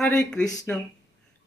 হরে কৃষ্ণ।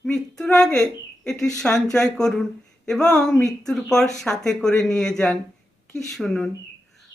মৃত্যুর আগে এটি সঞ্চয় করুন এবং মৃত্যুর পর সাথে করে নিয়ে যান। কি শুনুন?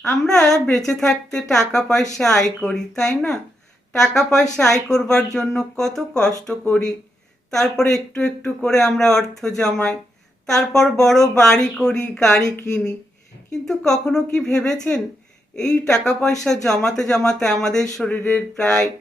আমরা বেঁচে থাকতে টাকা পয়সা আয় করি, তাই না? টাকা পয়সা আয় করবার জন্য কত কষ্ট করি। তারপরে একটু একটু করে আমরা অর্থ জমাই। তারপর বড় বাড়ি করি, গাড়ি কিনি। কিন্তু কখনো কি ভেবেছেন? এই টাকা পয়সা জমাতে জমাতে আমাদের শরীরের প্রায়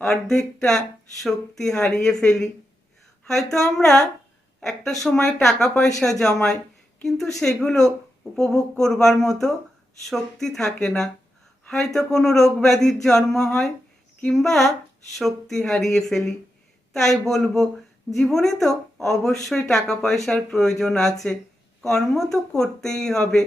অর্ধেকটা শক্তি হারিয়ে ফেলি। হয়তো আমরা একটা সময় টাকা পয়সা জমাই, কিন্তু সেগুলো উপভোগ করবার মতো শক্তি থাকে না। হয়তো কোনো রোগ ব্যাধির জন্ম হয় কিংবা শক্তি হারিয়ে ফেলি। তাই বলব, জীবনে তো অবশ্যই টাকা পয়সার প্রয়োজন আছে। কর্ম তো করতেই হবে,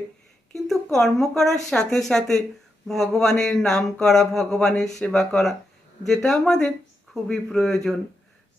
কিন্তু কর্ম করার সাথে সাথে ভগবানের নাম করা, ভগবানের সেবা করা যেটা আমাদের খুবই প্রয়োজন।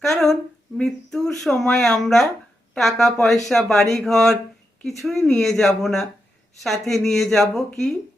কারণ মৃত্যুর সময় আমরা টাকা, পয়সা, বাড়ি, ঘর কিছুই নিয়ে যাব না। সাথে নিয়ে যাব কি?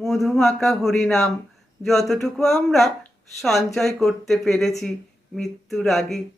মধুমাখা হরিনাম, যতটুকু আমরা সঞ্চয় করতে পেরেছি মৃত্যুর আগে।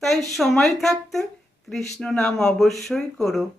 তাই সময় থাকতে কৃষ্ণ নাম অবশ্যই করো।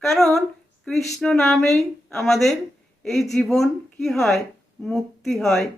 কারণ কৃষ্ণ নামেই আমাদের এই জীবন কি হয়? মুক্তি হয়।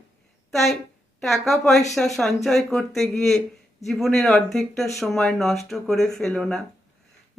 তাই টাকা পয়সা সঞ্চয় করতে গিয়ে জীবনের অর্ধেকটা সময় নষ্ট করে ফেলো না।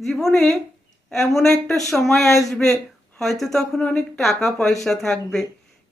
জীবনে এমন একটা সময় আসবে, হয়তো তখন অনেক টাকা পয়সা থাকবে,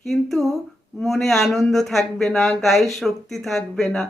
কিন্তু মনে আনন্দ থাকবে না, গায়ে শক্তি থাকবে না।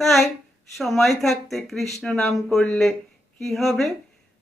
তাই সময় থাকতে কৃষ্ণ নাম করলে কি হবে?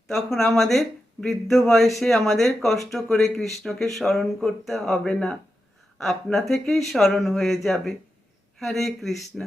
তখন আমাদের বৃদ্ধ বয়সে আমাদের কষ্ট করে কৃষ্ণকে স্মরণ করতে হবে না। আপনা থেকেই স্মরণ হয়ে যাবে। হরে কৃষ্ণ